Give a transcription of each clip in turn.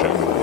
совершенно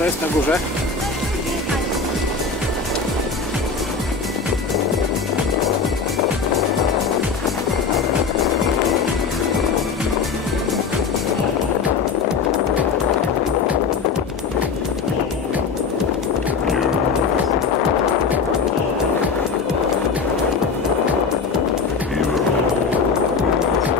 Co jest na górze?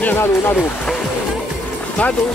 Iya, aduh.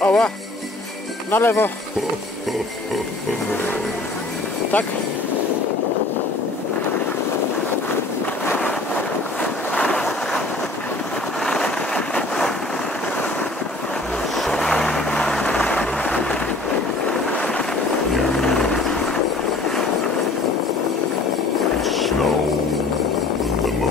Ała. Na lewo. Tak?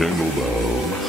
Jingle bells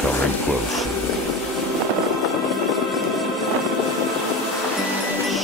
coming closer.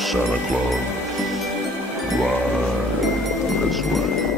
Santa Claus, ride this way.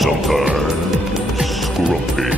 sometimes grumpy,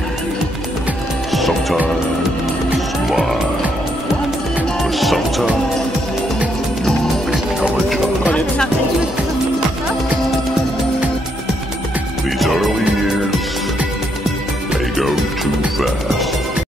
sometimes